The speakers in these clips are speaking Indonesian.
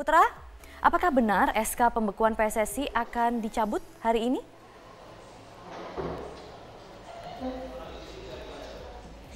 Putra, apakah benar SK pembekuan PSSI akan dicabut hari ini?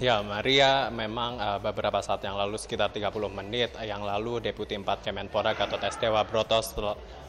Ya, Maria, memang uh, beberapa saat yang lalu, sekitar 30 menit yang lalu, Deputi 4 Kemenpora Gatot Estewa Broto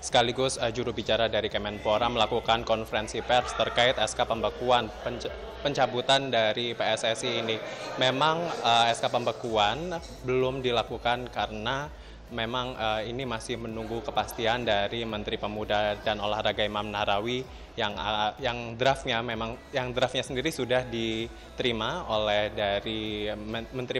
sekaligus uh, juru bicara dari Kemenpora melakukan konferensi pers terkait SK pembekuan penc pencabutan dari PSSI ini. Memang uh, SK pembekuan belum dilakukan karena memang uh, ini masih menunggu kepastian dari Menteri Pemuda dan Olahraga Imam Nahrawi yang yang draftnya memang yang draftnya sendiri sudah diterima oleh dari Menteri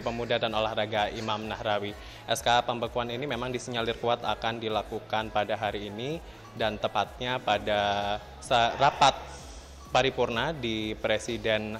Pemuda dan Olahraga Imam Nahrawi. SK pembekuan ini memang disinyalir kuat akan dilakukan pada hari ini dan tepatnya pada rapat paripurna di Presiden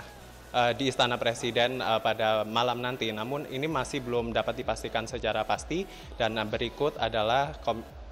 uh, di Istana Presiden uh, pada malam nanti. Namun ini masih belum dapat dipastikan secara pasti dan berikut adalah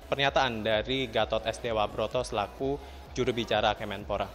pernyataan dari Gatot S. Broto selaku juru bicara Kemenpora.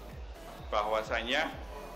Bahwasanya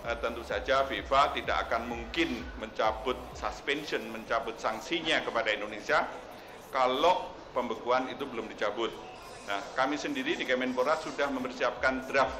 uh, tentu saja FIFA tidak akan mungkin mencabut suspension, mencabut sanksinya kepada Indonesia kalau pembekuan itu belum dicabut. Nah, kami sendiri di Kemenpora sudah mempersiapkan draft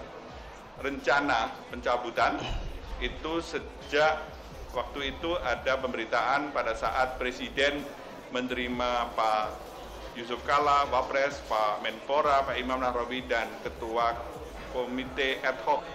rencana pencabutan. Itu sejak waktu itu ada pemberitaan pada saat Presiden menerima Pak Yusuf Kala, Wapres, Pak Menpora, Pak Imam Nahrawi, dan Ketua Komite Ad Hoc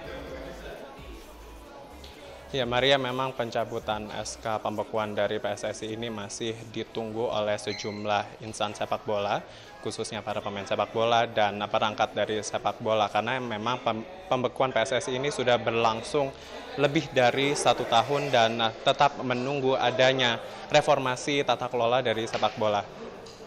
Ya, Maria memang pencabutan SK pembekuan dari PSSI ini masih ditunggu oleh sejumlah insan sepak bola, khususnya para pemain sepak bola dan perangkat dari sepak bola. Karena memang pembekuan PSSI ini sudah berlangsung lebih dari satu tahun dan tetap menunggu adanya reformasi tata kelola dari sepak bola.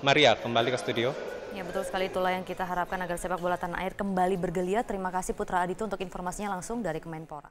Maria, kembali ke studio. Ya betul sekali itulah yang kita harapkan agar sepak bola tanah air kembali bergeliat. Terima kasih Putra Adito untuk informasinya langsung dari Kemenpora.